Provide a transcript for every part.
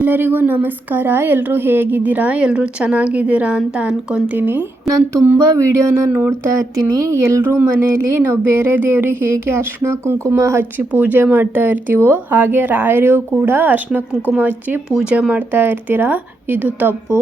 ಎಲ್ಲರಿಗೂ ನಮಸ್ಕಾರ. ಎಲ್ಲರೂ ಹೇಗಿದ್ದೀರಾ? ಎಲ್ಲರೂ ಚೆನ್ನಾಗಿದ್ದೀರಾ ಅಂತ ಅನ್ಕೊಂತೀನಿ. ನಾನು ತುಂಬ ವಿಡಿಯೋನ ನೋಡ್ತಾ ಇರ್ತೀನಿ. ಎಲ್ಲರೂ ಮನೆಯಲ್ಲಿ ನಾವು ಬೇರೆ ದೇವ್ರಿಗೆ ಹೇಗೆ ಅರ್ಶಿನ ಕುಂಕುಮ ಹಚ್ಚಿ ಪೂಜೆ ಮಾಡ್ತಾ ಇರ್ತೀವೋ, ಹಾಗೆ ರಾಯರಿಗೂ ಕೂಡ ಅರ್ಶಿನ ಕುಂಕುಮ ಹಚ್ಚಿ ಪೂಜೆ ಮಾಡ್ತಾ ಇರ್ತೀರಾ? ಇದು ತಪ್ಪು.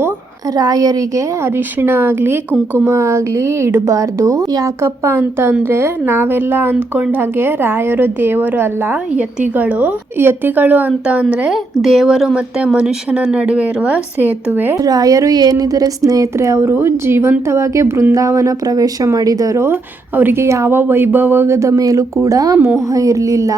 ರಾಯರಿಗೆ ಅರಿಶಿಣ ಆಗ್ಲಿ, ಕುಂಕುಮ ಆಗ್ಲಿ ಇಡಬಾರ್ದು. ಯಾಕಪ್ಪ ಅಂತಂದ್ರೆ ನಾವೆಲ್ಲ ಅಂದ್ಕೊಂಡಾಗೆ ರಾಯರು ದೇವರು ಅಲ್ಲ, ಯತಿಗಳು. ಯತಿಗಳು ಅಂತ ಅಂದ್ರೆ ದೇವರು ಮತ್ತೆ ಮನುಷ್ಯನ ನಡುವೆ ಇರುವ ಸೇತುವೆ. ರಾಯರು ಏನಿದ್ರೆ ಸ್ನೇಹಿತರೆ, ಅವರು ಜೀವಂತವಾಗಿ ಬೃಂದಾವನ ಪ್ರವೇಶ ಮಾಡಿದರು. ಅವರಿಗೆ ಯಾವ ವೈಭವದ ಮೇಲೂ ಕೂಡ ಮೋಹ ಇರಲಿಲ್ಲ.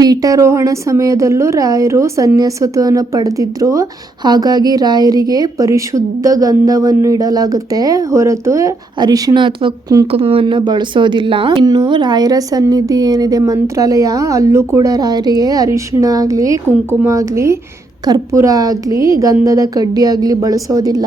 ಪೀಠಾರೋಹಣ ಸಮಯದಲ್ಲೂ ರಾಯರು ಸನ್ಯಾಸತ್ವವನ್ನು ಪಡೆದಿದ್ರು. ಹಾಗಾಗಿ ರಾಯರಿಗೆ ಪರಿಶುದ್ಧ ಗಂಧವನ್ನು ಇಡಲಾಗುತ್ತೆ. ಹೊರತು ಅರಿಶಿಣ ಅಥವಾ ಕುಂಕುಮವನ್ನು ಬಳಸೋದಿಲ್ಲ. ಇನ್ನು ರಾಯರ ಸನ್ನಿಧಿ ಏನಿದೆ? ಮಂತ್ರಾಲಯ. ಅಲ್ಲೂ ಕೂಡ ರಾಯರಿಗೆ ಅರಿಶಿಣ ಆಗಲಿ, ಕುಂಕುಮ ಆಗಲಿ ಕರ್ಪೂರ ಆಗಲಿ, ಗಂಧದ ಕಡ್ಡಿ ಆಗಲಿ ಬಳಸೋದಿಲ್ಲ.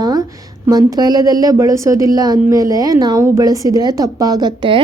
ಮಂತ್ರಾಲಯದಲ್ಲೇ ಬಳಸೋದಿಲ್ಲ ಅಂದಮೇಲೆ ನಾವು ಬಳಸಿದರೆ ತಪ್ಪಾಗತ್ತೆ.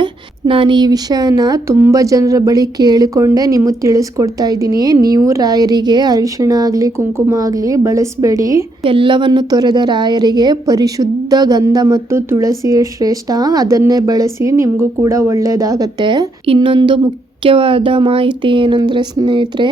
ನಾನು ಈ ವಿಷಯನ ತುಂಬ ಜನರ ಬಳಿ ಕೇಳಿಕೊಂಡೆ, ನಿಮಗೆ ತಿಳಿಸ್ಕೊಡ್ತಾ ಇದ್ದೀನಿ. ನೀವು ರಾಯರಿಗೆ ಅರಿಶಿಣ ಆಗಲಿ, ಕುಂಕುಮ ಆಗಲಿ ಬಳಸಬೇಡಿ. ಎಲ್ಲವನ್ನು ತೊರೆದ ರಾಯರಿಗೆ ಪರಿಶುದ್ಧ ಗಂಧ ಮತ್ತು ತುಳಸಿಯೇ ಶ್ರೇಷ್ಠ. ಅದನ್ನೇ ಬಳಸಿ ನಿಮಗೂ ಕೂಡ ಒಳ್ಳೆಯದಾಗತ್ತೆ ಇನ್ನೊಂದು ಮುಖ್ಯವಾದ ಮಾಹಿತಿ ಏನಂದರೆ ಸ್ನೇಹಿತರೆ,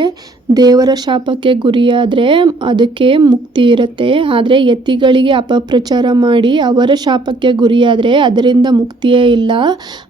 ದೇವರ ಶಾಪಕ್ಕೆ ಗುರಿಯಾದರೆ ಅದಕ್ಕೆ ಮುಕ್ತಿ ಇರುತ್ತೆ. ಆದರೆ ಯತಿಗಳಿಗೆ ಅಪಪ್ರಚಾರ ಮಾಡಿ ಅವರ ಶಾಪಕ್ಕೆ ಗುರಿಯಾದರೆ ಅದರಿಂದ ಮುಕ್ತಿಯೇ ಇಲ್ಲ.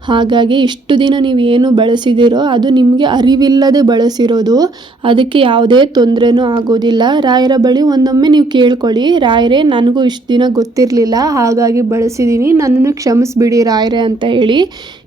ಹಾಗಾಗಿ ಇಷ್ಟು ದಿನ ನೀವು ಏನು ಬಳಸಿದಿರೋ ಅದು ನಿಮಗೆ ಅರಿವಿಲ್ಲದೆ ಬಳಸಿರೋದು. ಅದಕ್ಕೆ ಯಾವುದೇ ತೊಂದರೆನೂ ಆಗೋದಿಲ್ಲ. ರಾಯರ ಬಳಿ ಒಂದೊಮ್ಮೆ ನೀವು ಕೇಳ್ಕೊಳ್ಳಿ. ರಾಯರೇ, ನನಗೂ ಇಷ್ಟು ದಿನ ಗೊತ್ತಿರಲಿಲ್ಲ. ಹಾಗಾಗಿ ಬಳಸಿದ್ದೀನಿ ನನ್ನನ್ನು ಕ್ಷಮಿಸ್ಬಿಡಿ ರಾಯರೇ ಅಂತ ಹೇಳಿ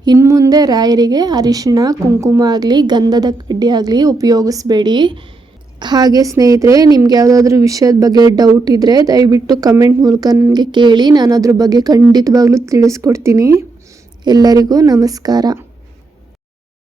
ಇನ್ನು ಮುಂದೆ ರಾಯರಿಗೆ ಅರಿಶಿಣ, ಕುಂಕುಮ ಆಗಲಿ, ಗಂಧದ ಕಡ್ಡಿ ಆಗಲಿ ಉಪಯೋಗಿಸ್ಬೇಡಿ. ಹಾಗೆ ಸ್ನೇಹಿತರೆ, ನಿಮ್ಗೆ ಯಾವುದಾದ್ರೂ ವಿಷಯದ ಬಗ್ಗೆ ಡೌಟ್ ಇದ್ದರೆ ದಯವಿಟ್ಟು ಕಮೆಂಟ್ ಮೂಲಕ ನನಗೆ ಕೇಳಿ ನಾನು ಅದ್ರ ಬಗ್ಗೆ ಖಂಡಿತವಾಗ್ಲೂ ತಿಳಿಸ್ಕೊಡ್ತೀನಿ. ಎಲ್ಲರಿಗೂ ನಮಸ್ಕಾರ.